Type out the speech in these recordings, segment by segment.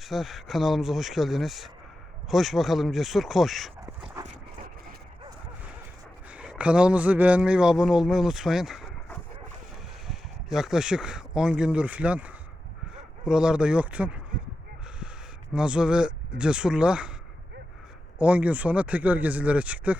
Arkadaşlar kanalımıza hoş geldiniz. Koş bakalım cesur koş. Kanalımızı beğenmeyi ve abone olmayı unutmayın. Yaklaşık 10 gündür filan buralarda yoktum. Nazo ve Cesur'la 10 gün sonra tekrar gezilere çıktık.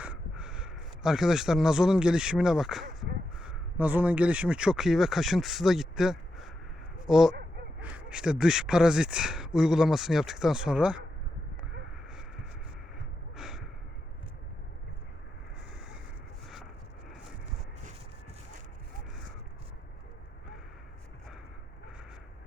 Arkadaşlar Nazo'nun gelişimine bak. Nazo'nun gelişimi çok iyi ve kaşıntısı da gitti. O işte dış parazit uygulamasını yaptıktan sonra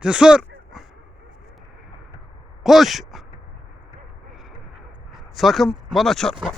Cesur! Koş! Sakın bana çarpma.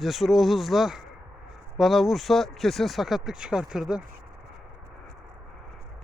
Cesur o hızla bana vursa kesin sakatlık çıkartırdı.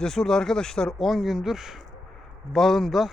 Cesur da arkadaşlar 10 gündür bağında.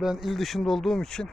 Ben il dışında olduğum için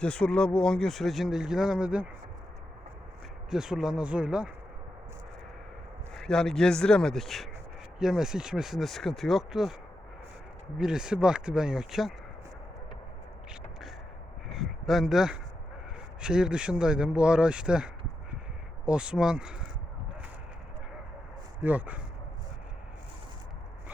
Cesur'la bu 10 gün sürecinde ilgilenemedim. Cesur'la Nazo'yla. Yani gezdiremedik. Yemesi içmesinde sıkıntı yoktu. Birisi baktı ben yokken. Ben de şehir dışındaydım. Bu ara işte Osman yok.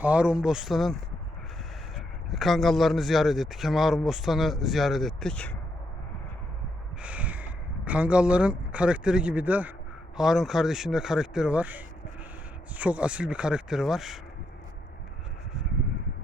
Harun Bostan'ın kangallarını ziyaret ettik. Hem Harun Bostan'ı ziyaret ettik. Kangalların karakteri gibi de Harun kardeşin de karakteri var. Çok asil bir karakteri var.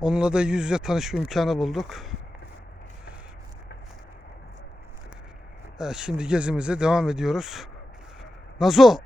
Onunla da yüz yüze tanışma imkanı bulduk. Evet, şimdi gezimize devam ediyoruz. Nazo!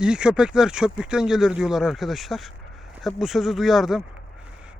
İyi köpekler çöplükten gelir diyorlar arkadaşlar. Hep bu sözü duyardım.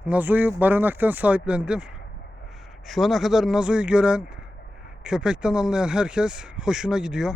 Nazo'yu barınaktan sahiplendim. Şu ana kadar Nazo'yu gören, köpekten anlayan herkes hoşuna gidiyor.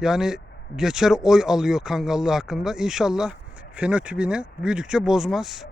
Yani geçer oy alıyor kangallığı hakkında. İnşallah fenotipini büyüdükçe bozmaz.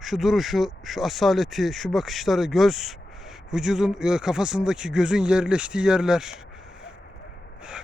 Şu duruşu, şu asaleti, şu bakışları, göz, vücudun e, kafasındaki gözün yerleştiği yerler,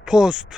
post,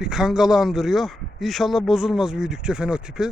bir kangalı andırıyor. İnşallah bozulmaz büyüdükçe fenotipi.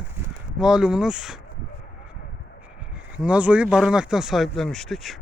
Malumunuz Nazo'yu barınaktan sahiplenmiştik.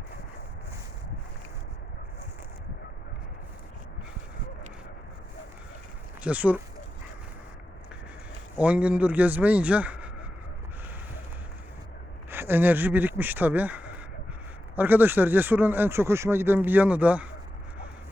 Cesur 10 gündür gezmeyince enerji birikmiş tabi. Arkadaşlar Cesur'un en çok hoşuma giden bir yanı da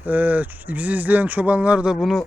e, bizi izleyen çobanlar da bunu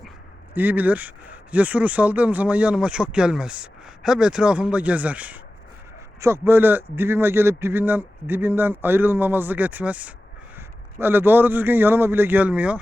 iyi bilir. Cesur'u saldığım zaman yanıma çok gelmez. Hep etrafımda gezer. Çok böyle dibime gelip dibinden dibimden ayrılmamazlık etmez. Böyle doğru düzgün yanıma bile gelmiyor.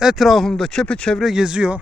Etrafımda çepeçevre geziyor.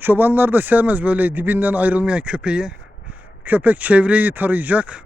Çobanlar da sevmez böyle dibinden ayrılmayan köpeği. Köpek çevreyi tarayacak.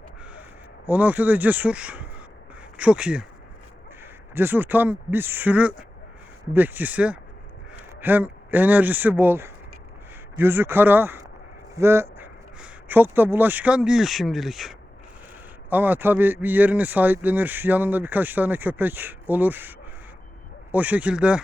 O noktada cesur çok iyi. Cesur tam bir sürü bekçisi. Hem enerjisi bol, gözü kara ve çok da bulaşkan değil şimdilik. Ama tabi bir yerini sahiplenir, yanında birkaç tane köpek olur. O şekilde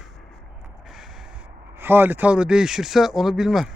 hali tavrı değişirse onu bilmem.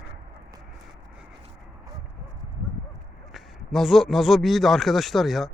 Nazo, Nazo bir de arkadaşlar ya.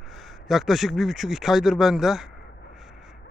Yaklaşık bir buçuk iki aydır bende.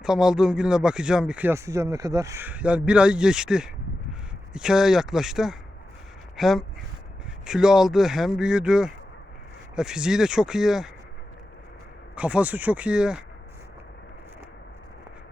Tam aldığım günle bakacağım bir kıyaslayacağım ne kadar. Yani bir ay geçti. İki aya yaklaştı. Hem kilo aldı hem büyüdü. Ya fiziği de çok iyi. Kafası çok iyi.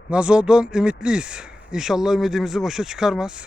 Nazo'dan ümitliyiz. İnşallah ümidimizi boşa çıkarmaz.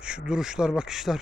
Şu duruşlar, bakışlar.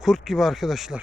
Kurt gibi arkadaşlar.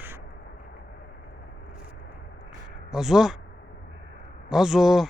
Nazo. Nazo.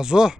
Nazo.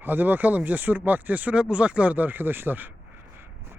Hadi bakalım Cesur. Bak Cesur hep uzaklarda arkadaşlar.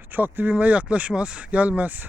Çok dibime yaklaşmaz. Gelmez.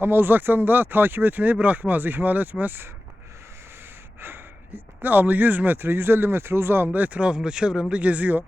Ama uzaktan da takip etmeyi bırakmaz. ihmal etmez. Devamlı 100 metre, 150 metre uzağımda, etrafımda, çevremde geziyor.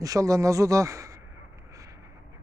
İnşallah Nazo da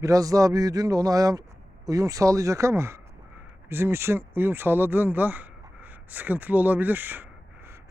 biraz daha büyüdüğünde ona ayağım uyum sağlayacak ama bizim için uyum sağladığında sıkıntılı olabilir.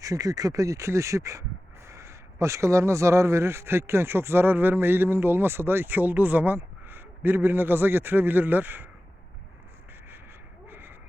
Çünkü köpek ikileşip başkalarına zarar verir. Tekken çok zarar verme eğiliminde olmasa da iki olduğu zaman birbirine gaza getirebilirler.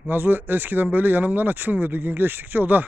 Nazo eskiden böyle yanımdan açılmıyordu. Gün geçtikçe o da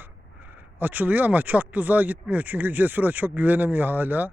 açılıyor ama çok da uzağa gitmiyor. Çünkü Cesur'a çok güvenemiyor hala.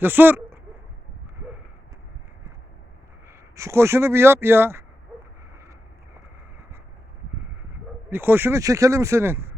Cesur! Şu koşunu bir yap ya. Bir koşunu çekelim senin.